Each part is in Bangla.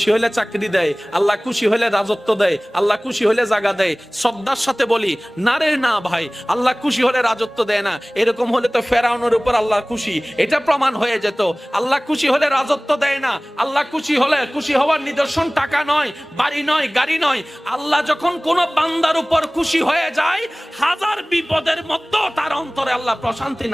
খুশি হলে চাকরি দেয় আল্লাহ খুশি হলে রাজত্ব দেয় আল্লাহ খুশি হলে জায়গা দেয়। শ্রদ্ধার সাথে বলি না রে না ভাই আল্লাহ খুশি হলে রাজত্ব দেয় না। এরকম হলে তো ফেরাউনের উপর আল্লাহ খুশি। এটা প্রমাণ হয়ে যেত। আল্লাহ খুশি হলে রাজত্ব দেয় না। আল্লাহ খুশি হলে খুশি হওয়ার নিদর্শন টাকা নয় বাড়ি নয় গাড়ি নয়। আল্লাহ যখন কোন বান্দার উপর খুশি হয়ে যায় হাজার বিপদের মধ্যেও তার অন্তরে আল্লাহ প্রশান্তি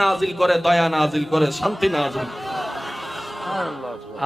নাজিল করে দয়া নাজিল করে শান্তি নাজিল।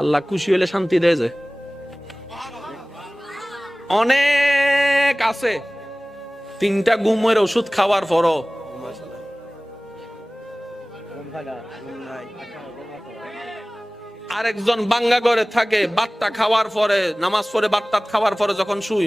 আল্লাহ খুশি হলে শান্তি দেয় যে। অনেক আছে। তিনটা গুমের ওষুধ খাওয়ার পরও। আরেকজন বাঙ্গা ঘরে থাকে বাত্তা খাওয়ার পরে, নামাজ পড়ে বাত্তা খাওয়ার পরে যখন শুই,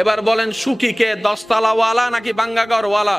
এবার বলেন, সুখী কে? দশতলা ওয়ালা নাকি বাঙ্গাগর ওয়ালা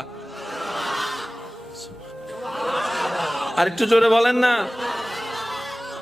আর একটু জোরে বলেন না।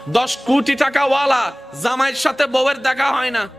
দশ কোটি টাকা ওয়ালা জামাইয়ের সাথে বউয়ের দেখা হয় না।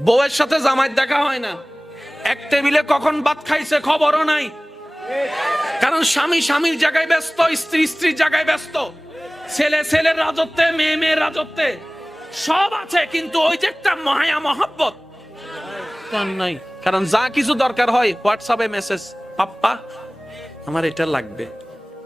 বউয়ের সাথে জামাইয়ের দেখা হয় না। এক টেবিলে কখন ভাত খাইছে খবরও নাই। কারণ স্বামী স্বামীর জায়গায় ব্যস্ত, স্ত্রী স্ত্রীর জায়গায় ব্যস্ত। ছেলে ছেলের রাজত্বে, মেয়ে মেয়ের রাজত্বে। সব আছে, কিন্তু ওই যে একটা মায়া মহাব্বত। নাই। কারণ যা কিছু দরকার হয় হোয়াটসঅ্যাপে মেসেজ পাপ্পা, আমার এটা লাগবে।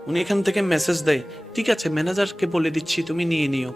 উনি এখান থেকে মেসেজ দেয়, ঠিক আছে ম্যানেজারকে বলে দিচ্ছি, তুমি নিয়ে নিও।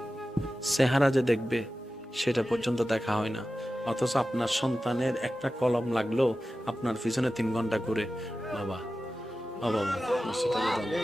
সেহারা যে দেখবে, সেটা পর্যন্ত দেখা হয় না। অথচ আপনার সন্তানের একটা কলম লাগল আপনার পিছনে তিন ঘণ্টা করে বাবা অবাবা বাবা সেটা দাও না।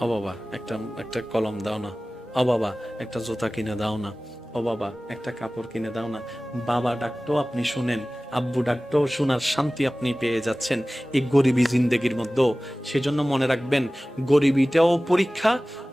ও বাবা, একটা একটা কলম দাও না। অবাবা বাবা, একটা জুতা কিনে দাও না। ও বাবা, একটা কাপড় কিনে দাও না। বাবা ডাকটাও আপনি শুনেন। আব্বু ডাকটাও শোনার শান্তি আপনি পেয়ে যাচ্ছেন। এই গরিবী জিন্দেগির মধ্যেও। সেজন্য মনে রাখবেন, গরিবিটাও পরীক্ষা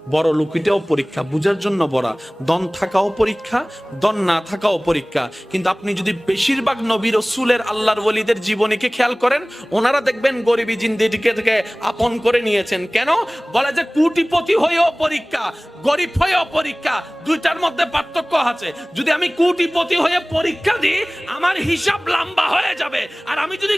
বড় লুকিটাও পরীক্ষা, বুঝার জন্য বড়া। দন থাকাও পরীক্ষা দন না থাকাও পরীক্ষা। কিন্তু আপনি যদি বেশিরভাগ নবী রসুলের আল্লাহর ওলিদের জীবনীকে খেয়াল করেন? ওনারা দেখবেন গরিবী জিন্দিগিকে থেকে আপন করে নিয়েছেন। কেন? বলে যে কুটিপতি হয়েও পরীক্ষা, গরিব হয়েও পরীক্ষা, দুইটার মধ্যে পার্থক্য আছে। যদি আমি কুটিপতি হয়ে পরীক্ষা দিই, আমার হিসাব লম্বা হয়ে যাবে। আর আমি যদি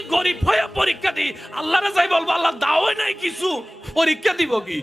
গরিব হয়ে পরীক্ষা দিই আল্লাহ যাই বলব, আল্লাহ দাও নাই কিছু, পরীক্ষা দিব কি?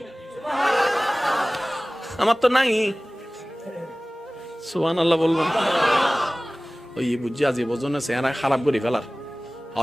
আমার তো নাই। সুহান আল্লাহ বলবেন। ওই বুঝছি আজি বোঝনে চেহারা খারাপ করে ফেলার।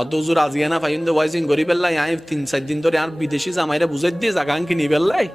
অত জোর আজি না পাইন দে ওয়াইজিং গরি পেল্লাই আই, তিন, চার দিন ধরে আর বিদেশি জামাইরা বুঝাই দিয়ে জাগা কিনি পেল্লাই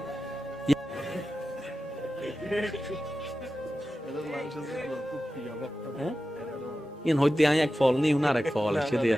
ইন হইতে আই এক ফল নি, উনার এক ফল সে দিয়া।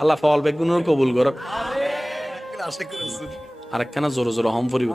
আল্লাহ ফল বেগুনের কবুল করক। আরেকখানা জোরে জোরে হম পড়িব।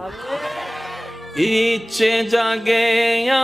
ইচ্ছে জাগে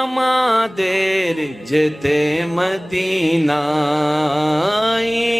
আমাদের যেতে মদিনা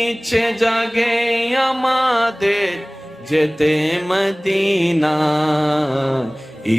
ইচ্ছে জাগে আমাদের যেতে মদিনা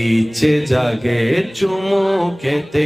ইচ্ছে জাগে চুমু খেতে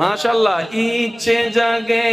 মাশাল্লাহ ইচ্ছে জাগে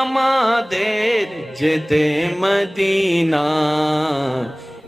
আমাদের যেতে মদিনা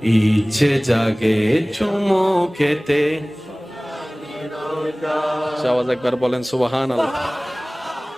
ইচ্ছে জাগে চুমু খেতে। আওয়াজ একবার বলেন সুবাহান আল্লাহ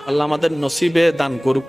আল্লাহ আমাদের নসিবে দান করুক।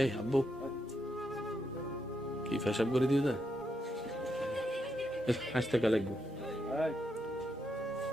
এই আব্বু, কি ফেসাব করে দিয়ে দেয়?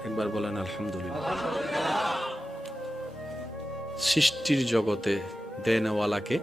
একবার বলেন আলহামদুলিল্লাহ। সৃষ্টির জগতে দেনওয়ালাকে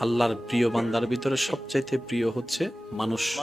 আল্লাহর প্রিয় বান্দার ভিতরে সবচাইতে প্রিয় হচ্ছে মানুষ।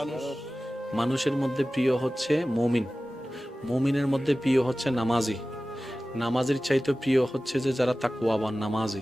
মানুষের মধ্যে প্রিয় হচ্ছে মমিন। মমিনের মধ্যে প্রিয় হচ্ছে নামাজি। নামাজির চাইতে প্রিয় হচ্ছে যে যারা তাকুয়াবান নামাজি।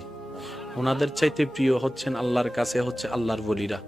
ওনাদের চাইতে প্রিয় হচ্ছেন আল্লাহর কাছে হচ্ছে আল্লাহর বলিরা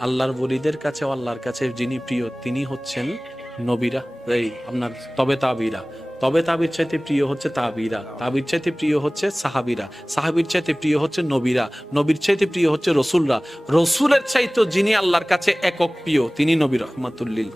আল্লাহর বলিদের কাছে আল্লাহর কাছে যিনি প্রিয় তিনি হচ্ছেন নবীরা। এই আপনার তবে তাবিরা। তবে তাবির চাইতে প্রিয় হচ্ছে তাবিরা। তাবির চাইতে প্রিয় হচ্ছে সাহাবিরা। সাহাবির চাইতে প্রিয় হচ্ছে নবীরা। নবীর চাইতে প্রিয় হচ্ছে রসুলরা। রসুলের চাইতে যিনি আল্লাহর কাছে একক প্রিয় তিনি নবী রহমাতুল্লিল।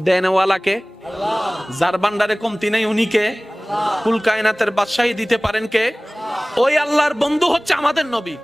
দেনওয়ালাকে যার বান্ডারে কমতি নাই উনি কে? কুল কায়নাতের বাদশাহী দিতে পারেন কে? ওই আল্লাহর বন্ধু হচ্ছে আমাদের নবী।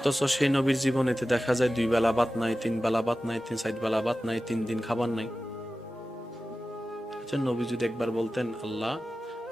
অথচ সেই নবীর জীবনেতে দেখা যায় দুই বেলা ভাত নাই, তিন বেলা ভাত নাই, তিন সাইড বেলা ভাত নাই, তিন দিন খাবার নাই। যে নবী যদি একবার বলতেন, আল্লাহ,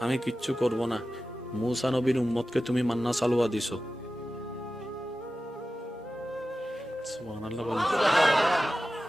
আমি কিচ্ছু করব না। মুসা নবীর উম্মতকে তুমি মান্না সালোয়া দিছো।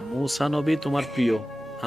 মুসা নবী তোমার প্রিয়।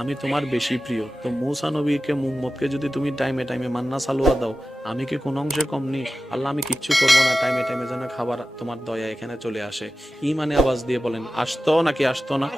আমি তোমার বেশি প্রিয়। তো মৌসা নবীকে মুম্মদকে যদি তুমি টাইমে টাইমে মান্না সালোয়া দাও, আমি কি কোন অংশে কম নেই আল্লাহ, আমি কিচ্ছু করব না। টাইমে টাইমে যেন খাবার তোমার দয়া এখানে চলে আসে। ইমানে আওয়াজ দিয়ে বলেন, আসতো নাকি আসতো না?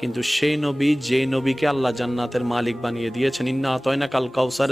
কিন্তু সেই নবী যে নবীকে আল্লাহ জান্নাতের মালিক বানিয়ে দিয়েছেন, ইন্না আতয়না কাল কাউসার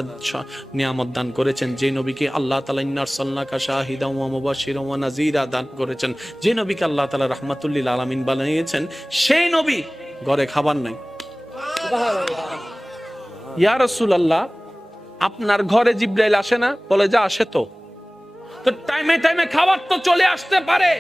নিয়ামত দান করেছেন। যে নবীকে আল্লাহ তালা ইন্নার সাল্লাকা শাহিদা মুবাশশিরা ওয়া দান করেছেন। যে নবীকে আল্লাহ তালা রাহমাতুল্লিল আলামিন বানিয়েছেন, সেই নবী ঘরে খাবার নাই। ইয়া আপনার ঘরে জিব্রাইল আসে না? বলে, যা, আসে তো। টাইমে টাইমে খাবার তো চলে আসতে পারে।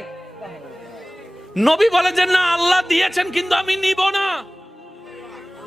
নবী বলে যে, না, আল্লাহ দিয়েছেন, কিন্তু আমি নিব না।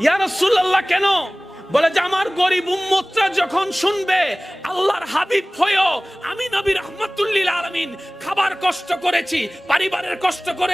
ইয়া রাসূলুল্লাহ কেন? বলে যে, আমার গরিব উম্মতরা যখন শুনবে, আল্লাহর হাবিব হয়েও আমি নবী রহমাতুল্লিল আলামিন খাবার কষ্ট করেছি, পরিবারের কষ্ট করে